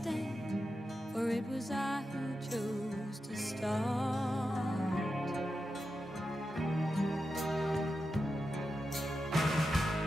stand, for it was I who chose to start.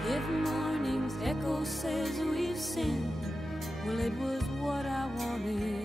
If morning's echo says we've sinned, well, it was what I wanted